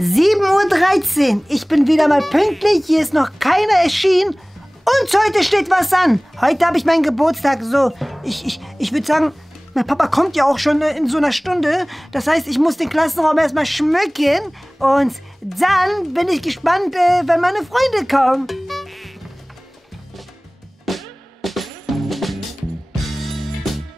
7.13 Uhr. Ich bin wieder mal pünktlich. Hier ist noch keiner erschienen. Und heute steht was an. Heute habe ich meinen Geburtstag. So, ich, ich, ich würde sagen, mein Papa kommt ja auch schon äh, in so einer Stunde. Das heißt, ich muss den Klassenraum erstmal schmücken. Und dann bin ich gespannt, äh, wenn meine Freunde kommen.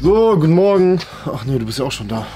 So, guten Morgen. Ach nee, du bist ja auch schon da.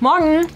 Morgen.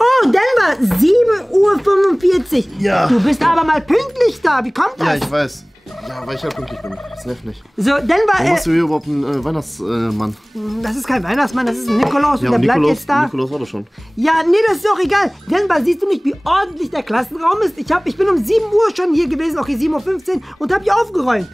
Oh, Denver, 7.45 Uhr. Ja. Du bist aber mal pünktlich da. Wie kommt das? Ja, ich weiß. Ja, weil ich halt pünktlich bin. Das nervt nicht. So, Denver, Warum äh, hast du hier überhaupt einen äh, Weihnachtsmann? das ist kein Weihnachtsmann, das ist ein Nikolaus ja, und der und bleibt Nikolaus, jetzt da. Nikolaus war das schon. Ja, nee, das ist doch egal. Denver, siehst du nicht, wie ordentlich der Klassenraum ist? Ich, hab, ich bin um 7 Uhr schon hier gewesen, okay, 7.15 Uhr und hab hier aufgeräumt.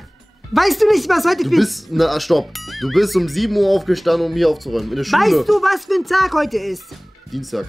Weißt du nicht, was heute Du für... bist, na stopp. Du bist um 7 Uhr aufgestanden, um hier aufzuräumen. In der Schule. Weißt du, was für ein Tag heute ist? Dienstag.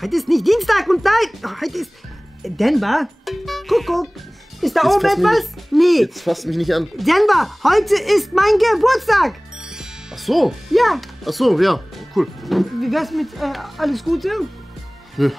Heute ist nicht Dienstag und nein, heute ist... Denver, guck, guck. Ist da Jetzt oben etwas? Nee. Jetzt fasst mich nicht an. Denver, heute ist mein Geburtstag. Ach so. Ja, Ach so, ja. Cool. wie wär's mit äh, alles Gute? Nö.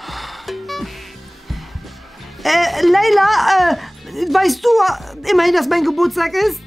Äh, Leila, äh, weißt du äh, immerhin, dass mein Geburtstag ist?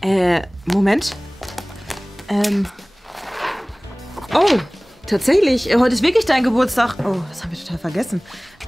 Äh, Moment. Ähm. Oh, tatsächlich. äh, Heute ist wirklich dein Geburtstag. Oh, das habe ich total vergessen.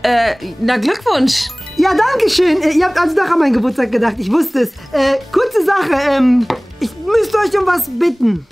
Äh, na Glückwunsch. Ja, danke schön. Äh, Ihr habt also doch an meinen Geburtstag gedacht, ich wusste es. Äh, kurze Sache, ähm, ich müsste euch um was bitten.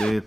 Nee.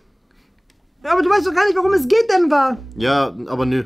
Aber du weißt doch gar nicht, worum es geht denn war. Ja, aber nö.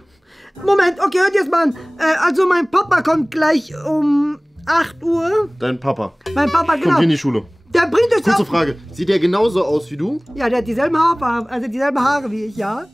Moment, okay, hört jetzt mal an. Äh, also mein Papa kommt gleich um 8 Uhr. Dein Papa. Mein Papa, Kommt genau. hier in die Schule. Der bringt euch Kurze auf... Frage. Sieht der genauso aus wie du? Ja, der hat dieselben Haarfarben, also dieselben Haare wie ich, ja.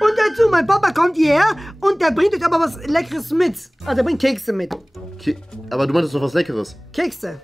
Und dazu, mein Papa kommt hierher und der bringt euch aber was Leckeres mit. Also er bringt Kekse mit. Ke aber du meintest doch was Leckeres. Kekse.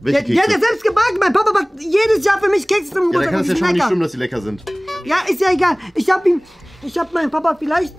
Welche Der, der hat Kekse? ja selbst gebacken. Mein Papa backt jedes Jahr für mich Kekse zum Ja, da Geburtstag. kann es ja schon nicht stimmen, dass sie lecker sind. Ja, ist ja egal. Ich hab ihm, ich hab meinem Papa vielleicht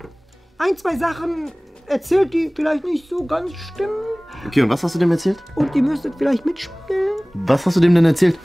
ein, zwei Sachen erzählt, die vielleicht nicht so ganz stimmen. Okay, und was hast du dem erzählt? Und ihr müsstet vielleicht mitspielen, Was hast du dem denn erzählt?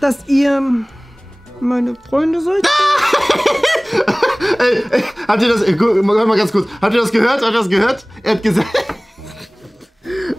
dass ihr meine Freunde seid. Ey, ey, habt ihr das, äh, hör mal ganz kurz, habt ihr das gehört? Habt ihr das gehört? Er hat gesagt,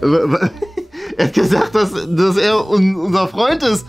er hat gesagt, dass, dass er un, unser Freund ist.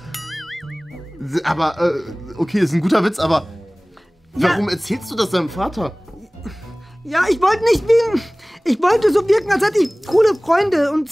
Aber, äh, okay, ist ein guter Witz, aber warum erzählst du das deinem Vater? Ja, ich wollte nicht wie, ich wollte so wirken, als hätte ich coole Freunde und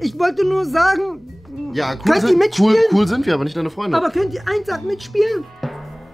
ich wollte nur sagen, Ja, cool, Könnt ihr sind, mitspielen? cool, cool sind wir, aber nicht deine Freunde. aber könnt ihr einen Tag mitspielen?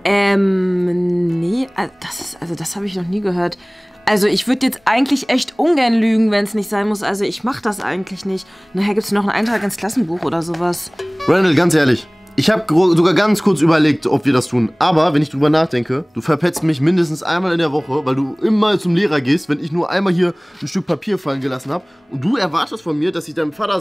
Ähm, nee, also das ist, also das habe ich noch nie gehört. Also ich würde jetzt eigentlich echt ungern lügen, wenn es nicht sein muss. Also ich mache das eigentlich nicht. Nachher gibt es noch einen Eintrag ins Klassenbuch oder sowas. Randall, ganz ehrlich, ich habe sogar ganz kurz überlegt, ob wir das tun. Aber wenn ich drüber nachdenke, du verpetzt mich mindestens einmal in der Woche, weil du immer zum Lehrer gehst, wenn ich nur einmal hier ein Stück Papier fallen gelassen habe. Und du erwartest von mir, dass ich deinem Vater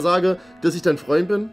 sage, dass ich dein Freund bin?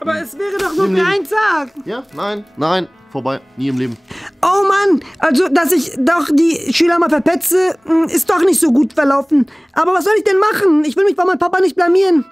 Aber es wäre doch nur für einen Tag. Ja, nein, nein, vorbei, nie im Leben. Oh Mann, also dass ich doch die Schüler mal verpetze, mh, ist doch nicht so gut verlaufen. Aber was soll ich denn machen? Ich will mich bei meinem Papa nicht blamieren.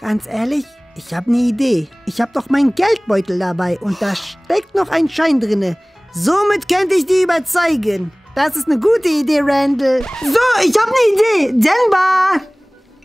Ganz ehrlich, ich habe eine Idee. Ich habe doch meinen Geldbeutel dabei und da steckt noch ein Schein drinne. Somit könnte ich die überzeugen. Das ist eine gute Idee, Randall. So, ich habe eine Idee. Denver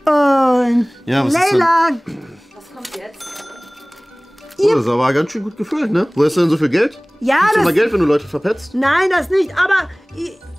und Ja, was ist Leila. Was kommt jetzt? Oh, das ist aber ganz schön gut gefüllt, ne? Wo ist denn so viel Geld? Ja, du das mal Geld, wenn du Leute verpetzt? Nein, das nicht. Aber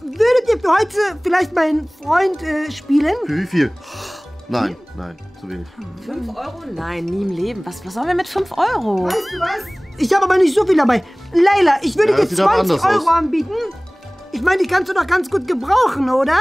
würdet ihr für heute vielleicht meinen Freund äh, spielen? Für wie viel? Nein, nein, zu wenig. 5 Euro? Nein, nie im Leben. Was, was sollen wir mit 5 Euro? Weißt du was? Ich habe aber nicht so viel dabei. Leila, ich würde Ja, dir das sieht aber 20 anders Euro aus. anbieten. Ich meine, die kannst du doch ganz gut gebrauchen, oder?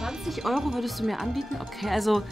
20 Euro würdest du mir anbieten? Okay, also,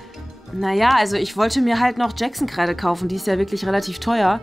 naja, also ich wollte mir halt noch Jackson-Kreide kaufen. Die ist ja wirklich relativ teuer.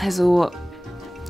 Also,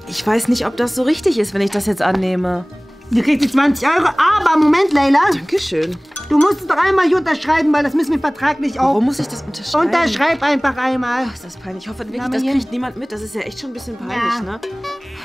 ich weiß nicht, ob das so richtig ist, wenn ich das jetzt annehme. Du kriegst die 20 Euro, aber Moment, Leila. Dankeschön. Du musst es doch einmal hier unterschreiben, weil das müssen wir vertraglich auch. Warum muss ich das unterschreiben? Unterschreib einfach einmal. Ist das peinlich? Ich hoffe wirklich, das kriegt niemand mit. Das ist ja echt schon ein bisschen peinlich, Ja. ne?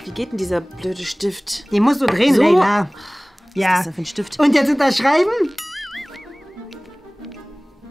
Wie geht denn dieser blöde Stift? Den musst du drehen, So. Leila. Was Ja. ist das denn für ein Stift? Und jetzt unterschreiben?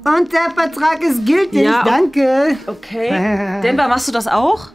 Und der Vertrag ist gültig. Ja. Danke. Okay. Denver, machst du das auch?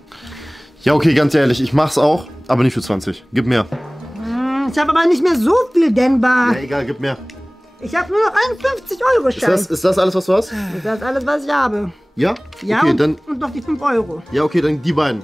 Ja, okay, ganz ehrlich, ich mach's auch, aber nicht für 20. Gib mehr. Hm, ich habe aber nicht mehr so viel, Denver. Ja, egal, gib mehr. Ich habe nur noch einen 50-Euro-Schein. Ist das, ist das alles, was du hast? Das ist alles, was ich habe. Ja? Ja, Okay, und, dann, und noch die 5 Euro. ja, okay, dann die beiden.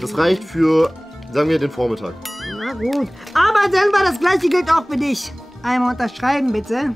Das reicht für, sagen wir, den Vormittag. Na gut. Aber Denver, das gleiche gilt auch für dich. Einmal unterschreiben, bitte.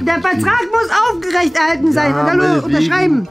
Der Vertrag muss aufgerecht erhalten sein. Ja, Und dann unterschreiben.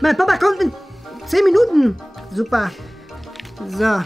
Mein Papa kommt in 10 Minuten. Super. So.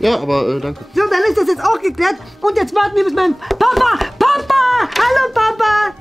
Ja, aber äh, danke. So, dann ist das jetzt auch geklärt. Und jetzt warten wir bis mein Papa! Papa! Hallo, Papa!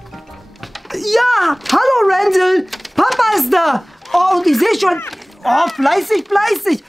Ja! Hallo, Randall! Papa ist da! Oh, und ich sehe schon. Oh, fleißig, fleißig!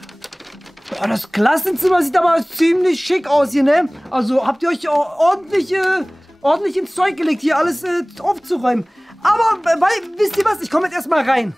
Oh, das Klassenzimmer sieht aber ziemlich schick aus hier, ne? Also habt ihr euch ordentlich, äh, ordentlich ins Zeug gelegt, hier alles äh, aufzuräumen. Aber, äh, weil, wisst ihr was? Ich komme jetzt erstmal rein.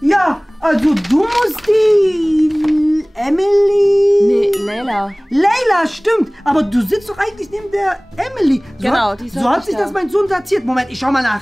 Ja, also du musst die Emily. Nee, Leila. Leila, stimmt. Aber du sitzt doch eigentlich neben der Emily. So Genau, hat, die So hat sich da. das mein Sohn datiert. Moment, ich schau mal nach.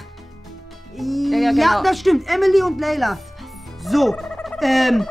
Ja, ja, genau. das stimmt. Emily und Leila. So, ähm,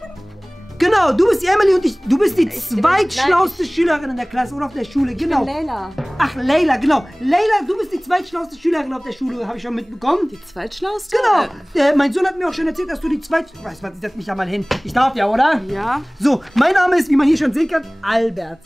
genau, du bist die Emily und ich, du bist die bin- zweitschlauste Schülerin in der Klasse oder auf der Schule, genau. Leila. Ach, Leila, genau. Leila, du bist die zweitschlauste Schülerin auf der Schule, habe ich schon mitbekommen. Die zweitschlauste? Genau. Äh, mein Sohn hat mir auch schon erzählt, dass du die zweit... Weiß was, ich setz mich ja mal hin. Ich darf ja, oder? Ja. So, mein Name ist, wie man hier schon sehen kann, Albert.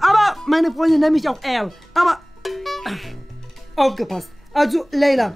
Aber meine Freundin nennt mich auch Al. Aber aufgepasst. Also, Leila,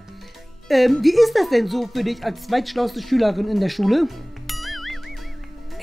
ähm, wie ist das denn so für dich als zweitschlauste Schülerin in der Schule?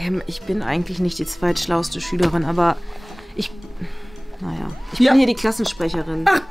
Ähm, ich bin eigentlich nicht die zweitschlauste Schülerin, aber ich. Naja. Ich Ja. bin hier die Klassensprecherin. Ach,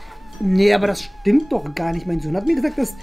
nee, aber das stimmt doch gar nicht. Mein Sohn hat mir gesagt, dass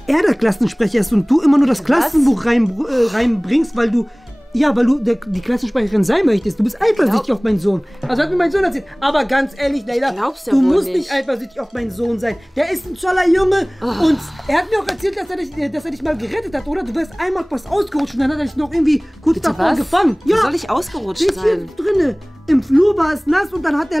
er der Klassensprecher ist und du immer nur das Klassenbuch rein, äh, reinbringst, weil du, ja, weil du der, die Klassensprecherin sein möchtest. Du bist eifersüchtig auf meinen Sohn. Also hat mir mein Sohn erzählt. Aber ganz ehrlich, Leila, ja du musst nicht nicht. eifersüchtig auf meinen Sohn sein. Der ist ein toller Junge und er hat mir auch erzählt, dass er, dich, äh, dass er dich mal gerettet hat, oder? Du wärst einmal fast ausgerutscht und dann hat er dich noch irgendwie kurz Bitte davor was? gefangen. Wie soll ich ausgerutscht Siehst hier sein? drinne. Im Flur war es nass und dann hat der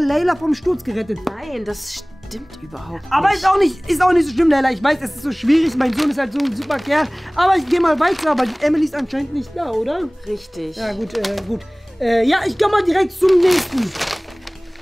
Leila vom Sturz gerettet. Nein, das stimmt überhaupt nicht. Aber ist auch nicht, ist auch nicht so schlimm, Leila. Ich weiß, es ist so schwierig. Mein Sohn ist halt so ein super Kerl. Aber ich gehe mal weiter. Aber die Emily ist anscheinend nicht da, oder? Richtig. Ja, gut, äh, gut. Äh, ja, ich komme mal direkt zum nächsten.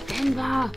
Denver.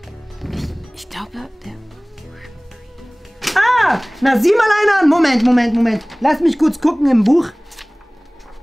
Ich, ich glaube, der. Ah, na sieh mal einer an. Moment, Moment, Moment. Lass mich kurz gucken im Buch.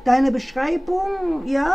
Deine Beschreibung, ja,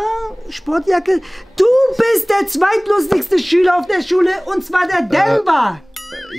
Sportjacke. Du bist der zweitlustigste Schüler auf der Schule und zwar der Denver.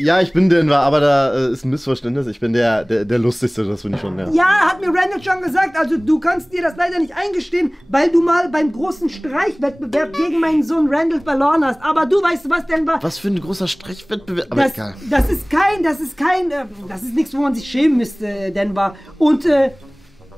Ja, ich bin Denver, aber da äh, ist ein Missverständnis. Ich bin der, der, der lustigste, das finde ich schon, ja. Ja, hat mir Randall schon gesagt. Also du kannst dir das leider nicht eingestehen, weil du mal beim großen Streichwettbewerb gegen meinen Sohn Randall verloren hast. Aber du weißt was, Denver? Was für ein großer Streichwettbewerb. Aber Das, egal. das ist kein, das ist kein, äh, das ist nichts, wo man sich schämen müsste, äh, Denver. Und, äh,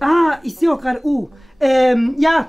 ah, ich sehe auch gerade, oh, ähm, ja,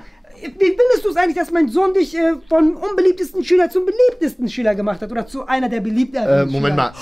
wie findest du es eigentlich, dass mein Sohn dich äh, vom unbeliebtesten Schüler zum beliebtesten Schüler gemacht hat? Oder zu einer der beliebteren Äh, Moment Schüler? mal.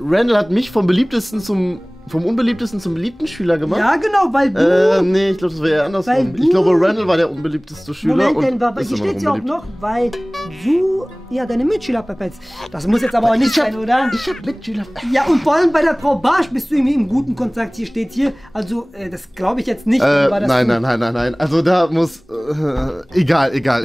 Randall hat mich vom beliebtesten zum. Vom unbeliebtesten zum beliebten Schüler gemacht? Ja, genau, weil du... Äh, nee, ich glaube, das wäre eher andersrum. Ich glaube, Randall war der unbeliebteste Schüler. Moment, und Denver, ist hier steht ja auch noch, weil du, ja, deine Mitschüler verpetzt. Das muss jetzt aber auch nicht Ich hab- sein, oder? Ich hab Mitschüler. Ja, und vor allem bei der Frau Barsch bist du irgendwie im guten Kontakt. Hier steht hier. Also, äh, das glaube ich jetzt nicht. Äh, nein, nein, nein, nein, nein. Also da muss. Äh, egal, egal,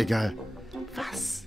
egal. Was?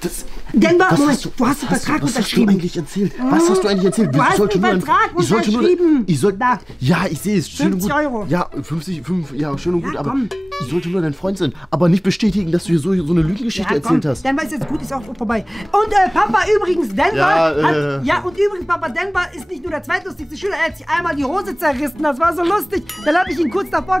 Das. Denver, was Moment, hast du, du hast den Vertrag was hast du unterschrieben. eigentlich erzählt? Was hast du eigentlich erzählt? Du hast sollte den nur ein- Vertrag ich sollte nur, unterschrieben. ich soll, Da. Ja, ich sehe es. Schön und 50 gut. Euro. Ja, 50, 5, ja, schön und gut, Ja, aber komm. ich sollte nur dein Freund sein. Aber nicht bestätigen, dass du hier so, so eine Lügengeschichte Ja, erzählt hast. Denver ist jetzt gut, ist auch vorbei. Und äh, Papa übrigens, Denver Ja, äh. hat, ja, und übrigens, Papa Denver ist nicht nur der zweitlustigste Schüler, er hat sich einmal die Hose zerrissen. Das war so lustig. Dann habe ich ihn kurz davor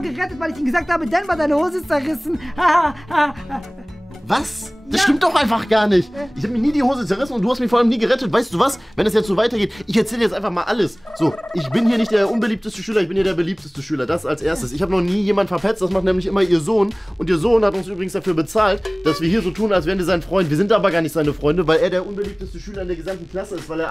gerettet, weil ich ihm gesagt habe, Denver, deine Hose ist zerrissen. Was? Das Ja. stimmt doch einfach gar nicht. Ich habe mir nie die Hose zerrissen und du hast mich vor allem nie gerettet. Weißt du was? Wenn es jetzt so weitergeht, ich erzähle jetzt einfach mal alles. So, ich bin hier nicht der unbeliebteste Schüler, ich bin hier der beliebteste Schüler. Das als erstes. Ich habe noch nie jemand verpetzt, das macht nämlich immer ihr Sohn. Und ihr Sohn hat uns übrigens dafür bezahlt, dass wir hier so tun, als wären wir sein Freund. Wir sind aber gar nicht seine Freunde, weil er der unbeliebteste Schüler in der gesamten Klasse ist, weil er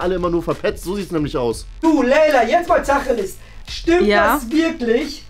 alle immer nur verpetzt. So sieht es nämlich aus. Du, Leila, jetzt mal Tacheles. Stimmt Ja? das wirklich?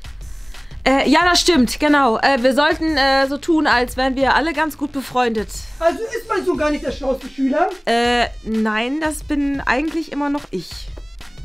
Äh, ja, das stimmt, genau. Äh, wir sollten äh, so tun, als wären wir alle ganz gut befreundet. Also ist mein Sohn gar nicht der schlauste Schüler? Äh, nein, das bin eigentlich immer noch ich.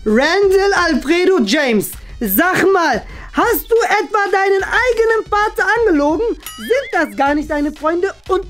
Randall Alfredo James, sag mal, hast du etwa deinen eigenen Vater angelogen? Sind das gar nicht deine Freunde? Und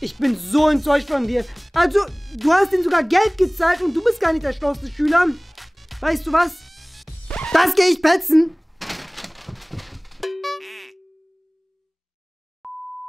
Ich bin so enttäuscht von dir. Also, du hast ihm sogar Geld gezahlt und du bist gar nicht der schlauste Schüler. Weißt du was? Das gehe ich petzen.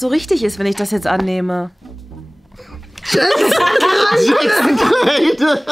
So richtig ist, wenn ich das jetzt annehme. Jackson Kreide.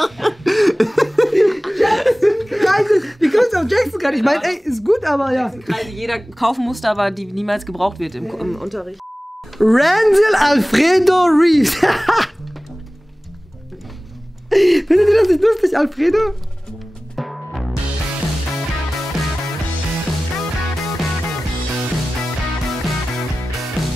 Kreide. Wie kommst du auf Jackson gerade? Ich meine, ey, ist gut, aber ja. Kreide jeder kaufen musste, aber die niemals gebraucht wird im, im Unterricht. Randall Alfredo Reeves. Findet ihr das nicht lustig, Alfredo?